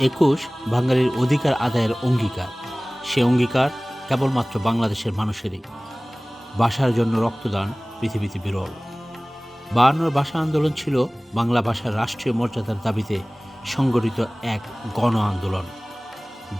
একুশ বাঙালির অধিকার আদায়ের অঙ্গীকার। সে অঙ্গীকার কেবলমাত্র বাংলাদেশের মানুষেরই। ভাষার জন্য রক্তদান পৃথিবীতে বিরল। বায়ান্নর ভাষা আন্দোলন ছিল বাংলা ভাষার রাষ্ট্রীয় মর্যাদার দাবিতে সংগঠিত এক গণ আন্দোলন।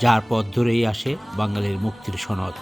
যার পথ ধরেই আসে বাঙালির মুক্তির সনদ,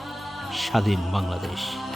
স্বাধীন বাংলাদেশ।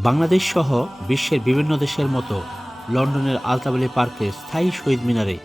বাংলাদেশ সহ বিশ্বের বিভিন্ন দেশের মতো লন্ডনের আলতাবালি পার্কে স্থায়ী শহীদ মিনারে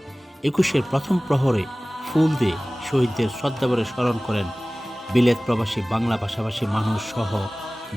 একুশের প্রথম প্রহরে ফুল দিয়ে শহীদদের শ্রদ্ধাভরে স্মরণ করেন বিলেত প্রবাসী বাংলা ভাষাভাষী মানুষ সহ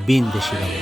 বিন দেশিরাও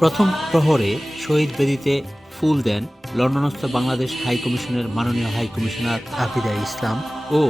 প্রথম প্রহরে শহীদ বেদিতে ফুল দেন লন্ডনস্থ বাংলাদেশ হাইকমিশনের মাননীয় হাই কমিশনার আফিদা ইসলাম ও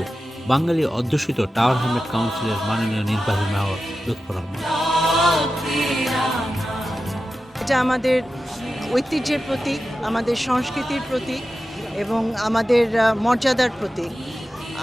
বাঙালি অধ্যুষিত টাওয়ার হ্যামলেট কাউন্সিলের মাননীয় নির্বাহী মেয়র লুৎফর রহমান। এটা আমাদের ঐতিহ্যের প্রতীক, আমাদের সংস্কৃতির প্রতীক এবং আমাদের মর্যাদার প্রতীক।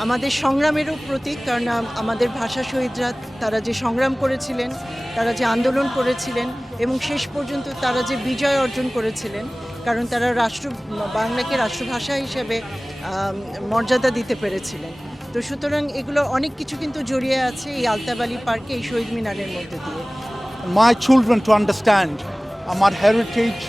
আমাদের সংগ্রামেরও প্রতীক, কারণ আমাদের ভাষা শহীদরা তারা যে সংগ্রাম করেছিলেন, তারা যে আন্দোলন করেছিলেন এবং শেষ পর্যন্ত তারা যে বিজয় অর্জন করেছিলেন, কারণ তারা রাষ্ট্র বাংলাকে রাষ্ট্রভাষা হিসেবে মর্যাদা দিতে পেরেছিলেন। তো সুতরাং এগুলো অনেক কিছু কিন্তু জড়িয়ে আছে এই আলতাবালি পার্কে এই শহীদ মিনারের মধ্যে দিয়ে মাই চিলড্রেন টু আন্ডারস্ট্যান্ড আমার heritage,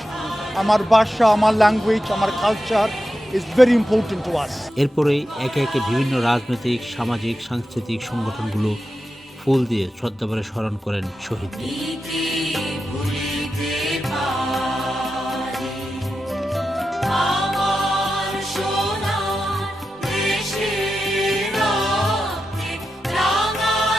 আমার ভাষা, আমার ল্যাঙ্গুয়েজ, আমার culture is very important to us. এরপরেই একে একে বিভিন্ন রাজনৈতিক সামাজিক সাংস্কৃতিক সংগঠনগুলো ফুল দিয়ে শ্রদ্ধাভরে স্মরণ করেন শহীদদের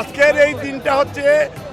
আজকের এই দিনটা হচ্ছে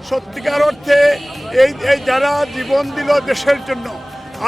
সত্যিকার অর্থে এই এই যারা জীবন দিল দেশের জন্য,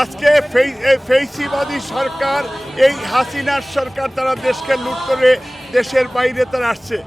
আজকে ফেইসিবাদী সরকার, এই হাসিনার সরকার তারা দেশকে লুট করে দেশের বাইরে তারা আসছে।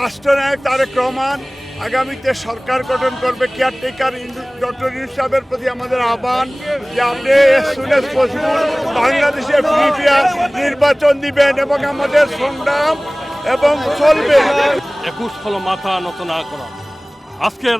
রাষ্ট্রনায়ক তারেক রহমান আগামীতে সরকার গঠন করবে, কেয়ারটেকার ডক্টর ইউনুস প্রতি আমাদের আহ্বান যে আপনি সুনেস পসিবল বাংলাদেশে ফ্রি নির্বাচন দিবেন এবং আমাদের সংগ্রাম এবং চলবে। একুশ হলো মাথা নত না করা আজকের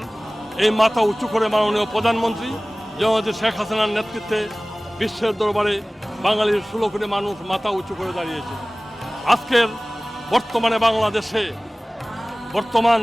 এই মাথা উঁচু করে মাননীয় প্রধানমন্ত্রী জননেত্রী শেখ হাসিনার নেতৃত্বে বিশ্বের দরবারে বাঙালির ষোলো কোটি মানুষ মাথা উঁচু করে দাঁড়িয়েছে। আজকের বর্তমানে বাংলাদেশে বর্তমান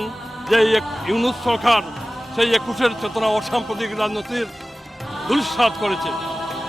যে ইউনুস সরকার, সেই একুশের চেতনা অসাম্প্রতিক রাজনীতির দুঃসাত করেছে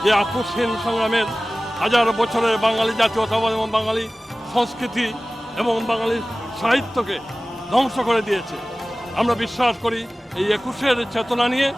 যে আপোষহীন সংগ্রামের হাজার বছরের বাঙালি জাতীয়তাবাদ এবং বাঙালি সংস্কৃতি এবং বাঙালির সাহিত্যকে ধ্বংস করে দিয়েছে। আমরা বিশ্বাস করি এই একুশের চেতনা নিয়ে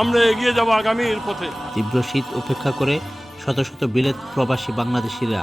আমরা এগিয়ে যাব আগামীর পথে। তীব্র শীত উপেক্ষা করে শত শত বিলেত প্রবাসী বাংলাদেশিরা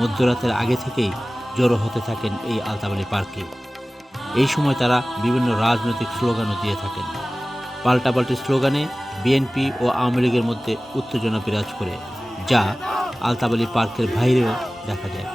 মধ্যরাতের আগে থেকেই জড়ো হতে থাকেন এই আলতাবালি পার্কে। এই সময় তারা বিভিন্ন রাজনৈতিক স্লোগানও দিয়ে থাকেন। পাল্টাপাল্টি স্লোগানে বিএনপি ও আওয়ামী লীগের মধ্যে উত্তেজনা বিরাজ করে যা আলতাবালি পার্কের বাইরেও দেখা যায়।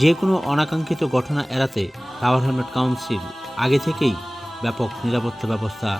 যে কোনো অনাকাঙ্ক্ষিত ঘটনা এড়াতে টাওয়ার হেলমেট কাউন্সিল আগে থেকেই ব্যাপক নিরাপত্তা ব্যবস্থা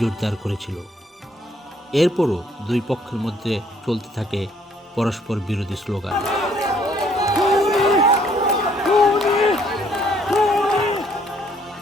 জোরদার করেছিল। এরপরও দুই পক্ষের মধ্যে চলতে থাকে পরস্পর বিরোধী স্লোগান।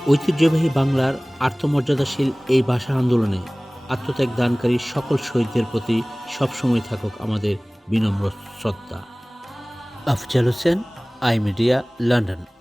ঐতিহ্যবাহী বাংলার আত্মমর্যাদাশীল এই ভাষা আন্দোলনে আত্মত্যাগ দানকারী সকল শহীদদের প্রতি সবসময় থাকুক আমাদের বিনম্র শ্রদ্ধা। Afzal Hossain, I media, London.